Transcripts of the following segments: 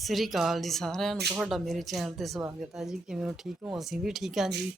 ਸ੍ਰੀ ਅਕਾਲ ਜੀ ਸਾਰਿਆਂ ਨੂੰ, ਤੁਹਾਡਾ ਮੇਰੇ ਚੈਨਲ ਤੇ ਸਵਾਗਤ ਹੈ ਜੀ। ਕਿਵੇਂ ਹੋ? ਠੀਕ ਹੋ? ਅਸੀਂ ਵੀ ਠੀਕ ਹਾਂ ਜੀ।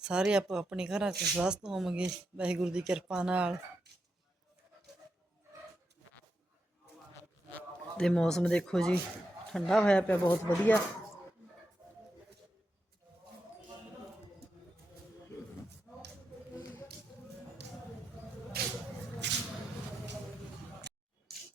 ਸਾਰੇ ਆਪੋ ਆਪਣੇ ਘਰਾਂ 'ਚ ਸਵਸਥ ਹੋਵਾਂਗੇ, ਵਾਹਿਗੁਰੂ ਦੀ ਕਿਰਪਾ ਨਾਲ। ਤੇ ਮੌਸਮ ਦੇਖੋ ਜੀ, ਠੰਡਾ ਹੋਇਆ ਪਿਆ, ਬਹੁਤ ਵਧੀਆ।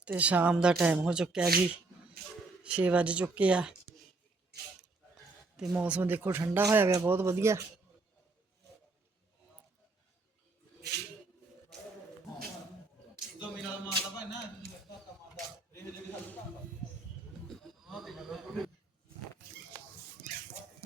ਤੇ ਸ਼ਾਮ ਦਾ ਟਾਈਮ ਹੋ ਚੁੱਕਿਆ ਜੀ। 6 ਵੱਜ ਚੁੱਕੇ ਆ। ਤੇ ਮੌਸਮ ਦੇਖੋ ਠੰਡਾ ਹੋਇਆ ਪਿਆ, ਬਹੁਤ ਵਧੀਆ।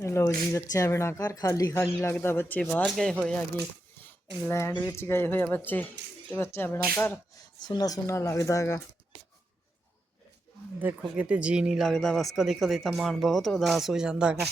ਲੋ ਜੀ, ਬੱਚਿਆਂ ਬਿਨਾ ਘਰ ਖਾਲੀ ਖਾਲੀ ਲੱਗਦਾ, ਬੱਚੇ ਬਾਹਰ ਗਏ ਹੋਏ ਆਗੇ ਇੰਗਲੈਂਡ ਵਿੱਚ ਗਏ ਹੋਏ ਆ ਬੱਚੇ, ਤੇ ਬੱਚਿਆਂ ਬਿਨਾ ਘਰ ਸੁੰਨਾ ਸੁੰਨਾ ਲੱਗਦਾ ਹੈਗਾ। ਦੇਖੋ, ਕਿਤੇ ਜੀ ਨਹੀਂ ਲੱਗਦਾ। ਬਸ ਕਦੇ ਕਦੇ ਤਾਂ ਮਨ ਬਹੁਤ ਉਦਾਸ ਹੋ ਜਾਂਦਾ ਹੈਗਾ।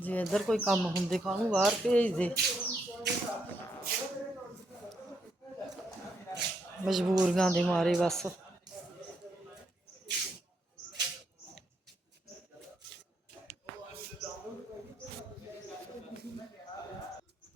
ਜੇ ਇੱਧਰ ਕੋਈ ਕੰਮ ਹੁੰਦੇ, ਕਾਹਨੂੰ ਬਾਹਰ ਭੇਜਦੇ? ਮਜਬੂਰੀਆਂ ਦੇ ਮਾਰੇ ਬਸ।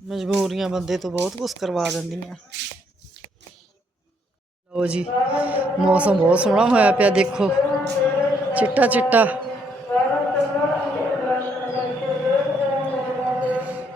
ਮਜਬੂਰੀਆਂ ਬੰਦੇ ਤੋਂ ਬਹੁਤ ਕੁਝ ਕਰਵਾ ਦਿੰਦੀਆਂ। ਲਓ ਜੀ, ਮੌਸਮ ਬਹੁਤ ਸੋਹਣਾ ਹੋਇਆ ਪਿਆ, ਦੇਖੋ। ਚਿੱਟਾ ਚਿੱਟਾ।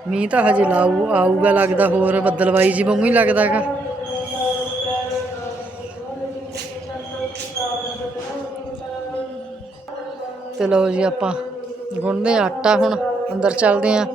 ਮੀਂਹ ਤਾਂ ਹਜੇ ਲਾਊ, ਆਊਗਾ ਲੱਗਦਾ, ਹੋਰ ਬੱਦਲਵਾਈ ਜੀ ਵਾਂਗੂ ਹੀ ਲੱਗਦਾ ਹੈਗਾ। ਤੇ ਲਓ ਜੀ, ਆਪਾਂ ਗੁੰਨਦੇ ਹਾਂ ਆਟਾ ਹੁਣ, ਅੰਦਰ ਚੱਲਦੇ ਆਂ।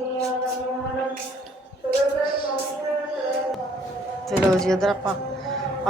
ਤੇ ਲਓ ਜੀ, ਇਧਰ ਆਪਾਂ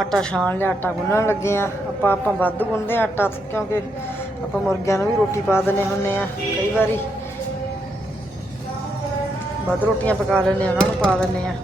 ਆਟਾ ਛਾਣ ਲਿਆ, ਆਟਾ ਗੁੰਨਣ ਲੱਗੇ ਆ ਆਪਾਂ ਆਪਾਂ ਵੱਧ ਗੁੰਨਦੇ ਆ ਆਟਾ, ਕਿਉਂਕਿ ਆਪਾਂ ਮੁਰਗਿਆਂ ਨੂੰ ਵੀ ਰੋਟੀ ਪਾ ਦਿੰਦੇ ਹੁੰਨੇ ਆ ਕਈ ਵਾਰੀ। ਵੱਧ ਰੋਟੀਆਂ ਪਕਾ ਲੈਂਦੇ ਆ ਉਹਨਾਂ ਨੂੰ ਪਾ ਦਿੰਦੇ ਆ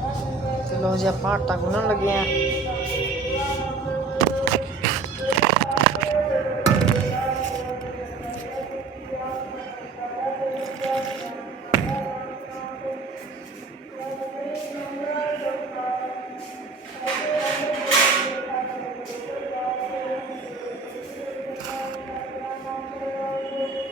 ਤੇ ਲਓ ਜੀ, ਆਪਾਂ ਆਟਾ ਗੁੰਨਣ ਲੱਗੇ ਆ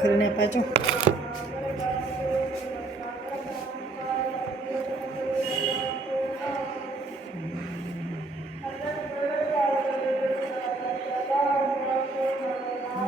ਜਿਹਾ ਆਪਣੇ ਇੱਥੇ ਰੱਖ ਲੈਣੇ ਆਪਾਂ ਇਹ ਚੋਂ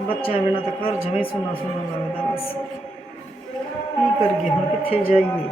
ਬੱਚਿਆਂ ਬਿਨਾਂ ਤਾਂ ਘਰ ਜਵੇਂ ਸੁਣਾ ਸੁਣਾ ਲੱਗਦਾ ਬਸ ਕੀ ਕਰੀਏ ਹੁਣ ਕਿੱਥੇ ਜਾਈਏ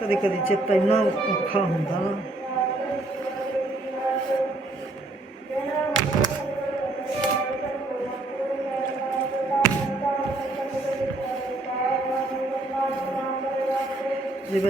ਕਦੇ ਕਦੇ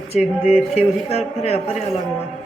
ਬੱਚੇ ਹੁੰਦੇ ਇੱਥੇ ਉਹੀ ਘਰ ਭਰਿਆ ਭਰਿਆ ਲੱਗਦਾ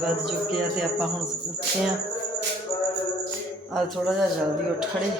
ਵੱਜ ਚੁੱਕੇ ਆ ਤੇ ਆਪਾਂ ਹੁਣ ਉੱਠੇ ਆ। ਅੱਜ ਥੋੜਾ ਜਿਹਾ ਜਲਦੀ ਉੱਠ ਖੜੇ।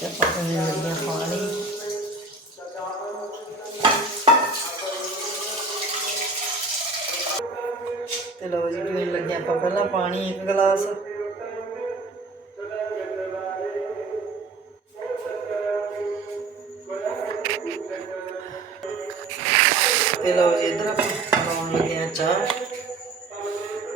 ਤੇ ਆਪਾਂ ਪੀਣ ਲੱਗੀਆਂ ਪਾਣੀ। ਤੇ ਲਓ ਜੀ, ਪੀਣ ਲੱਗਿਆ ਆਪਾਂ ਪਹਿਲਾਂ ਪਾਣੀ ਇੱਕ ਗਲਾਸ। ਲੱਗੇ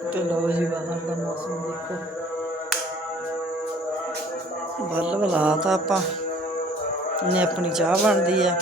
ਤੇ ਲਓ ਜੀ ਬਾਹਰ ਦਾ ਮੌਸਮ ਦੇਖੋ। ਬੱਲ ਬਲਾਤਾ ਆਪਾਂ। ਨੇ ਆਪਣੀ ਚਾਹ ਬਣਦੀ ਆ।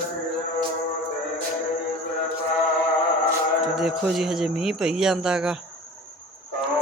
ਤੇ ਦੇਖੋ ਜੀ, ਹਜੇ ਮੀਂਹ ਪਈ ਜਾਂਦਾਗਾ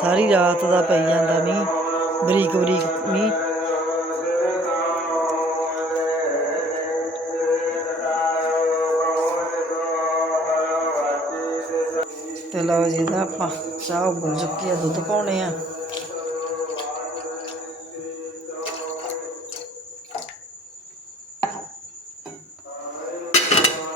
ਸਾਰੀ ਰਾਤ ਦਾ ਪਈ ਜਾਂਦਾ ਮੀਂਹ। ਬਰੀਕ ਬਰੀਕ ਮੀਂਹ। ਤੇ ਲਓ ਜੀ, ਇਹਦਾ ਆਪਾਂ ਚਾਹ ਉਬਲ ਚੁੱਕੀ ਆ, ਦੁੱਧ ਪਾਉਣੇ ਆ।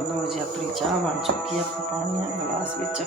ਲਓ ਜੀ, ਆਪਣੀ ਚਾਹ ਬਣ ਚੁੱਕੀ ਆ, ਆਪਾਂ ਪਾਉਣੀ ਆ ਗਲਾਸ ਵਿੱਚ।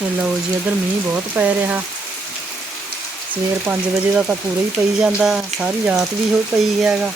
ਤੇ ਲਓ ਜੀ, ਇਧਰ ਮੀਂਹ ਬਹੁਤ ਪੈ ਰਿਹਾ। ਸਵੇਰ 5 ਵਜੇ ਦਾ ਤਾਂ ਪੂਰਾ ਹੀ ਪਈ ਜਾਂਦਾ, ਸਾਰੀ ਰਾਤ ਵੀ ਹੋ ਪਈ ਗਿਆਗਾ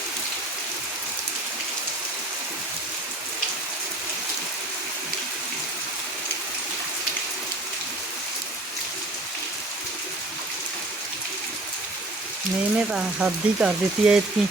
ਮੀਂਹ ਤਾਂ ਹੱਦ ਹੀ ਕਰ ਦਿੱਤੀ ਐ ਇਤਨੀ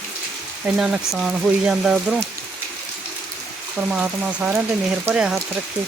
ਇੰਨਾ ਨੁਕਸਾਨ ਹੋਈ ਜਾਂਦਾ ਉਧਰੋਂ। ਪਰਮਾਤਮਾ ਸਾਰਿਆਂ ਤੇ ਮਿਹਰ ਭਰਿਆ ਹੱਥ ਰੱਖੇ।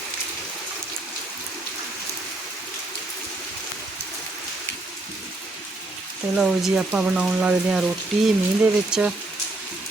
ਤੇ ਲਓ ਜੀ, ਆਪਾਂ ਬਣਾਉਣ ਲੱਗਦੇ ਆ ਰੋਟੀ। ਮੀਂਹ ਦੇ ਵਿੱਚ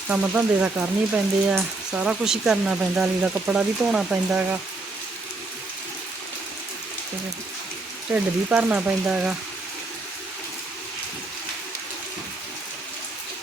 ਕੰਮ ਧੰਦੇ ਤਾਂ ਕਰਨੇ ਹੀ ਪੈਂਦੇ ਆ। ਸਾਰਾ ਕੁਝ ਹੀ ਕਰਨਾ ਪੈਂਦਾ, ਅਲੀ ਦਾ ਕੱਪੜਾ ਵੀ ਧੋਣਾ ਪੈਂਦਾ ਹੈਗਾ ਤੇ ਢਿੱਡ ਵੀ ਭਰਨਾ ਪੈਂਦਾ ਹੈਗਾ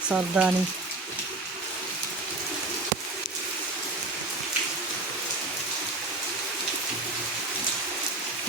ਸਰਦਾ ਨਹੀਂ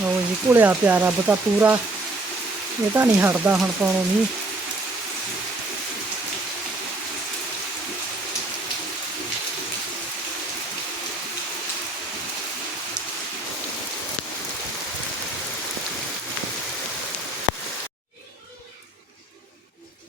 ਉਹ ਜੀ, ਘੁਲਿਆ ਪਿਆ ਰੱਬ ਤਾਂ ਪੂਰਾ। ਇਹ ਤਾਂ ਨਹੀਂ ਹਟਦਾ ਹੁਣ ਪਾਉਣੋਂ ਨਹੀਂ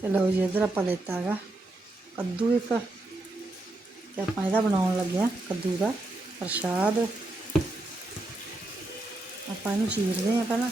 ਤੇ ਲਓ ਜੀ, ਇਧਰ ਆਪਾਂ ਲੈਤਾ ਹੈਗਾ ਕੱਦੂ ਇੱਕ। ਤੇ ਆਪਾਂ ਇਹਦਾ ਬਣਾਉਣ ਲੱਗੇ ਆ ਕੱਦੂ ਦਾ ਪ੍ਰਸ਼ਾਦ। ਆਪਾਂ ਇਹਨੂੰ ਚੀਰਦੇ ਆ ਪਹਿਲਾਂ।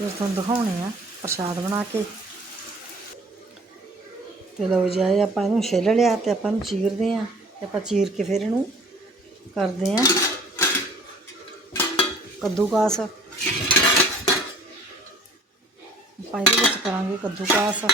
ਫਿਰ ਤੁਹਾਨੂੰ ਦਿਖਾਉਣੇ ਆ ਪ੍ਰਸ਼ਾਦ ਬਣਾ ਕੇ। ਤੇ ਲਓ ਜੀ, ਆਏ ਆਪਾਂ ਇਹਨੂੰ ਛਿੱਲ ਲਿਆ ਤੇ ਆਪਾਂ ਇਹਨੂੰ ਚੀਰਦੇ ਆ ਤੇ ਆਪਾਂ ਚੀਰ ਕੇ ਫਿਰ ਇਹਨੂੰ ਕਰਦੇ ਆ ਕੱਦੂਕਾਸ। ਆਪਾਂ ਇਹਦੇ ਵਿੱਚ ਕਰਾਂਗੇ ਕੱਦੂਕਾਸ।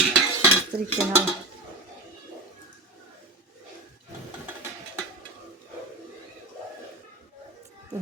ਇਸ ਤਰੀਕੇ ਨਾਲ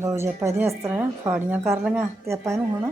ਲਓ ਜੀ, ਆਪਾਂ ਇਹਦੀਆਂ ਇਸ ਤਰ੍ਹਾਂ ਫਾੜੀਆਂ ਕਰ ਲਈਆਂ ਤੇ ਆਪਾਂ ਇਹਨੂੰ ਹੁਣ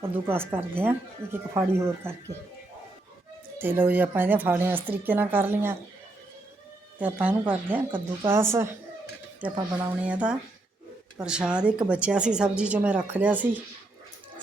ਕੱਦੂਕਾਸ ਕਰਦੇ ਆਂ ਇੱਕ ਇੱਕ ਫਾੜੀ ਹੋਰ ਕਰਕੇ। ਤੇ ਲਓ ਜੀ, ਆਪਾਂ ਇਹਦੀਆਂ ਫਾੜੀਆਂ ਇਸ ਤਰੀਕੇ ਨਾਲ ਕਰ ਲਈਆਂ। ਤੇ ਆਪਾਂ ਇਹਨੂੰ ਕਰਦੇ ਆਂ ਕੱਦੂਕਾਸ ਤੇ ਆਪਾਂ ਬਣਾਉਣੇ ਆ ਤਾਂ ਪ੍ਰਸ਼ਾਦ, ਇੱਕ ਬਚਿਆ ਸੀ ਸਬਜ਼ੀ ਚੋਂ ਮੈਂ ਰੱਖ ਲਿਆ ਸੀ,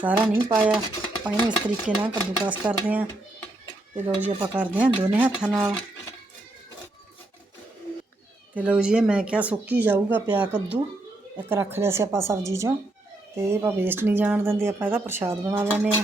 ਸਾਰਾ ਨਹੀਂ ਪਾਇਆ। ਆਪਾਂ ਇਹਨੂੰ ਇਸ ਤਰੀਕੇ ਨਾਲ ਕੱਦੂਕਾਸ ਕਰਦੇ ਆਂ ਤੇ ਲਓ ਜੀ, ਆਪਾਂ ਕਰਦੇ ਆਂ ਦੋਨੇ ਹੱਥਾਂ ਨਾਲ। ਤੇ ਲਓ ਜੀ, ਇਹ ਮੈਂ ਕਿਹਾ ਸੁੱਕੀ ਜਾਊਗਾ ਪਿਆ ਕੱਦੂ। ਇੱਕ ਰੱਖ ਲਿਆ ਸੀ ਆਪਾਂ ਸਬਜ਼ੀ ਚੋਂ ਤੇ ਇਹ ਆਪਾਂ ਵੇਸਟ ਨਹੀਂ ਜਾਣ ਦਿੰਦੇ, ਆਪਾਂ ਇਹਦਾ ਪ੍ਰਸ਼ਾਦ ਬਣਾ ਲੈਂਦੇ ਆ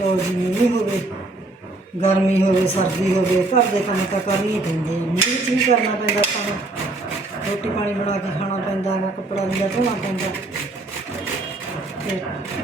ਲੋ ਜੀ, ਮੀਂਹ ਹੋਵੇ, ਗਰਮੀ ਹੋਵੇ, ਸਰਦੀ ਹੋਵੇ, ਘਰ ਦੇ ਕੰਮ ਤਾਂ ਕਰਨੇ ਹੀ ਪੈਂਦੇ ਆ। ਮੀਂਹ ਵਿੱਚ ਵੀ ਕਰਨਾ ਪੈਂਦਾ ਆਪਾਂ ਨੂੰ। ਰੋਟੀ ਪਾਣੀ ਬਣਾ ਕੇ ਖਾਣਾ ਪੈਂਦਾ ਵਾ, ਕੱਪੜਾ ਲੀੜਾ ਧੋਣਾ ਪੈਂਦਾ। ਤੇ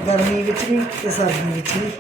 ਗਰਮੀ ਵਿੱਚ ਵੀ ਤੇ ਸਰਦੀ ਵਿੱਚ ਵੀ।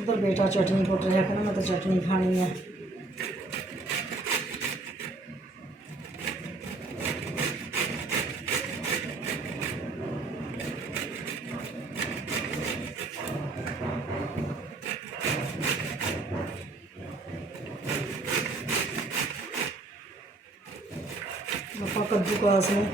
ਉਧਰ ਬੇਟਾ ਚਟਨੀ ਕੁੱਟ ਰਿਹਾ ਕਹਿੰਦਾ, ਮੈਂ ਤਾਂ ਚਟਨੀ ਖਾਣੀ ਆ। ਆਪਾਂ ਕੱਦੂਕਾਸ ਨੂੰ,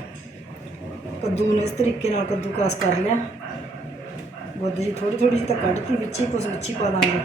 ਕੱਦੂ ਨੂੰ ਇਸ ਤਰੀਕੇ ਨਾਲ ਕੱਦੂਕਾਸ ਕਰ ਲਿਆ। ਗੁੱਦ ਜੀ ਥੋੜੀ ਥੋੜੀ ਜਿਹੀ ਤਾਂ ਕੱਢਤੀ, ਵਿੱਚ ਹੀ ਕੁਛ ਵਿੱਚ ਹੀ ਪਾ ਦਾਂਗੇ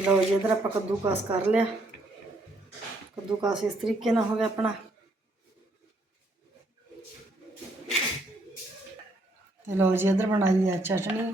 ਲਓ ਜੀ, ਇਧਰ ਆਪਾਂ ਕੱਦੂਕਾਸ ਕਰ ਲਿਆ। ਕੱਦੂਕਾਸ ਇਸ ਤਰੀਕੇ ਨਾਲ ਹੋ ਗਿਆ ਆਪਣਾ। ਤੇ ਲਓ ਜੀ, ਇਧਰ ਬਣਾਈ ਆ ਚਟਣੀ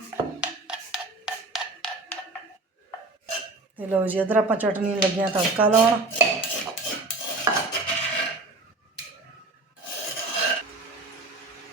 ਤੇ ਲਓ ਜੀ, ਇਧਰ ਆਪਾਂ ਚਟਨੀ ਲੱਗਿਆ ਤੜਕਾ ਲਾਉਣ।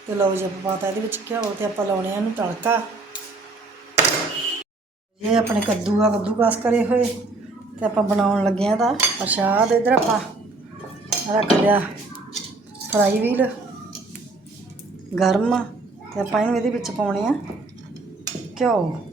ਤੇ ਲਓ ਜੀ, ਆਪਾਂ ਪਾਤਾ ਇਹਦੇ ਵਿੱਚ ਘਿਓ ਤੇ ਆਪਾਂ ਲਾਉਣੇ ਆ ਇਹਨੂੰ ਤੜਕਾ। ਇਹ ਆਪਣੇ ਕੱਦੂ ਆ ਕੱਦੂ ਕੱਦੂਕਾਸ ਕਰੇ ਹੋਏ ਤੇ ਆਪਾਂ ਬਣਾਉਣ ਲੱਗੇ ਆ ਤਾਂ ਪ੍ਰਸ਼ਾਦ ਇਧਰ ਆਪਾਂ ਰੱਖ ਲਿਆ। ਫਰਾਈ ਵੀਲ, ਗਰਮ ਤੇ ਆਪਾਂ ਇਹਨੂੰ ਇਹਦੇ ਵਿੱਚ ਪਾਉਣੇ ਆ ਘਿਓ।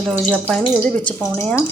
ਤੇ ਲਓ ਜੀ, ਆਪਾਂ ਇਹਨੂੰ ਇਹਦੇ ਵਿੱਚ ਪਾਉਣੇ ਆ। ਤੇ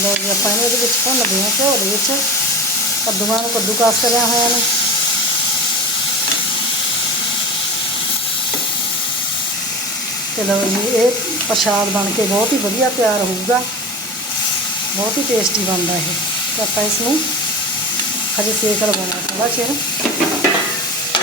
ਲਓ ਜੀ, ਆਪਾਂ ਇਹਨੂੰ ਇਹਦੇ ਵਿੱਚ ਭੁੰਨਦੇ ਆ ਘਿਓ ਦੇ ਵਿੱਚ। ਕੱਦੂਆਂ ਨੂੰ ਕੱਦੂਕਾਸ ਕਰਿਆ ਹੋਇਆ ਨੂੰ ਤੇ ਲਓ ਜੀ, ਇਹ ਪ੍ਰਸ਼ਾਦ ਬਣ ਕੇ ਬਹੁਤ ਹੀ ਵਧੀਆ ਤਿਆਰ ਹੋਊਗਾ। ਬਹੁਤ ਹੀ ਟੇਸਟੀ ਬਣਦਾ ਇਹ। ਤੇ ਆਪਾਂ ਇਸ ਨੂੰ ਹਜੇ ਸੇਕ ਲਗਾਉਣਾ ਥੋੜਾ ਚਿਰ।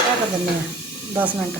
ਰੱਖ ਦਿੰਦੇ ਆ। 10 ਮਿੰਟ।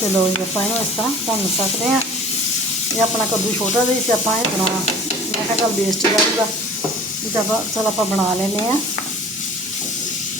ਤੇ ਲੋ ਜੀ, ਆਪਾਂ ਇਹਨੂੰ ਇਸ ਤਰ੍ਹਾਂ ਭੁੰਨ ਸਕਦੇ ਆ ਇਹ ਆਪਣਾ ਕੱਦੂ ਛੋਟਾ ਜਿਹਾ ਸੀ, ਆਪਾਂ ਇਹ ਬਣਾਉਣਾ ਮੈਂ ਕਿਹਾ ਚੱਲ ਵੇਸਟ ਜਾਊਗਾ ਵੀ ਤਾਂ ਚਲ ਆਪਾਂ ਬਣਾ ਲੈਨੇ ਆ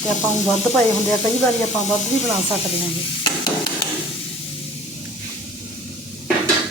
ਤੇ ਆਪਾਂ ਨੂੰ ਵੱਧ ਪਏ ਹੁੰਦੇ ਆ, ਕਈ ਵਾਰੀ ਆਪਾਂ ਵੱਧ ਵੀ ਬਣਾ ਸਕਦੇ ਹਾਂ ਜੀ।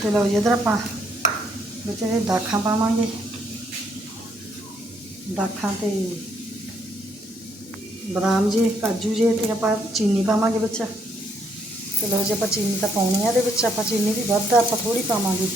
ਤੇ ਲਓ ਜੀ, ਇਧਰ ਆਪਾਂ ਵਿੱਚ ਇਹ ਦਾਖਾਂ ਪਾਵਾਂਗੇ। ਦਾਖਾਂ ਤੇ ਬਦਾਮ ਜੇ, ਕਾਜੂ ਜੇ ਤੇ ਆਪਾਂ ਚੀਨੀ ਪਾਵਾਂਗੇ ਵਿੱਚ। ਤੇ ਲਓ ਜੀ ਆਪਾਂ ਚੀਨੀ ਤਾਂ ਪਾਉਣੀ ਆ, ਇਹਦੇ ਵਿੱਚ ਆਪਾਂ ਚੀਨੀ ਵੀ ਵੱਧ ਆਪਾਂ ਥੋੜੀ ਪਾਵਾਂਗੇ।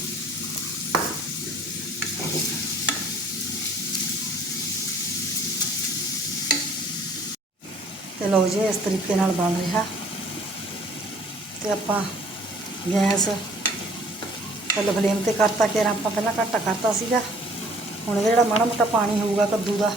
ਤੇ ਲਓ ਜੀ ਇਸ ਤਰੀਕੇ ਨਾਲ ਬਣ ਰਿਹਾ। ਤੇ ਆਪਾਂ ਗੈਸ ਪਹਿਲਾਂ ਫਲੇਮ ਤੇ ਕਰਤਾ ਕਿ ਆਪਾਂ ਪਹਿਲਾਂ ਘੱਟ ਕਰਤਾ ਸੀਗਾ। ਹੁਣ ਇਹਦਾ ਜਿਹੜਾ ਮਾੜਾ ਮੋਟਾ ਪਾਣੀ ਹੋਊਗਾ, ਕੱਦੂ ਦਾ।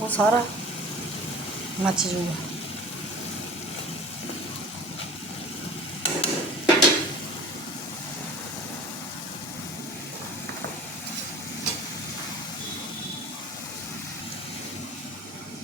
ਉਹ ਸਾਰਾ ਮੱਚ ਜੂਗਾ।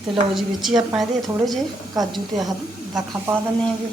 ਤੇ ਲਓ ਜੀ ਵਿੱਚ ਹੀ ਆਪਾਂ ਇਹਦੇ ਥੋੜੇ ਜਿਹੇ ਕਾਜੂ ਤੇ ਆਹ ਦਾਖਾਂ ਪਾ ਦਿੰਦੇ ਆਂਗੇ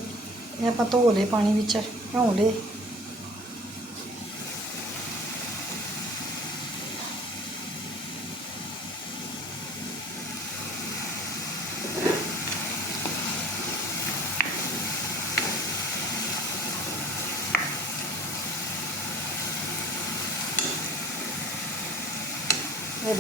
ਇਹ ਆਪਾਂ ਧੋ ਲਏ ਪਾਣੀ ਵਿੱਚ, ਭਿਉਂ ਲਏ।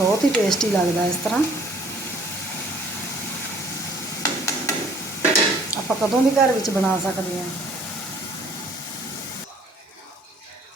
ਬਹੁਤ ਹੀ ਟੇਸਟੀ ਲੱਗਦਾ ਇਸ ਤਰ੍ਹਾਂ। ਆਪਾਂ ਕਦੋਂ ਵੀ ਘਰ ਵਿੱਚ ਬਣਾ ਸਕਦੇ ਹਾਂ।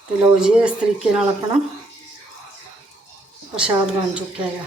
ਤੇ ਲਓ ਜੀ, ਇਸ ਤਰੀਕੇ ਨਾਲ ਆਪਣਾ ਪ੍ਰਸ਼ਾਦ ਬਣ ਚੁੱਕਿਆ ਹੈਗਾ।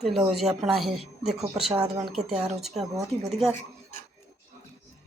ਤੇ ਲਓ ਜੀ, ਆਪਣਾ ਇਹ ਦੇਖੋ ਪ੍ਰਸ਼ਾਦ ਬਣ ਕੇ ਤਿਆਰ ਹੋ ਚੁੱਕਿਆ, ਬਹੁਤ ਹੀ ਵਧੀਆ।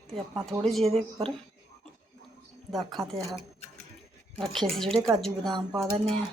ਤੇ ਆਪਾਂ ਥੋੜੀ ਜਿਹੀ ਇਹਦੇ ਉੱਪਰ ਦਾਖਾਂ ਤੇ ਆਹ ਰੱਖੇ ਸੀ, ਜਿਹੜੇ ਕਾਜੂ ਬਦਾਮ ਪਾ ਦਿੰਨੇ ਆ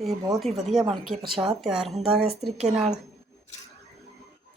ਤੇ ਬਹੁਤ ਹੀ ਵਧੀਆ ਬਣ ਕੇ ਪ੍ਰਸ਼ਾਦ ਤਿਆਰ ਹੁੰਦਾ ਹੈ ਇਸ ਤਰੀਕੇ ਨਾਲ।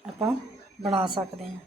ਆਪਾਂ ਬਣਾ ਸਕਦੇ ਹਾਂ।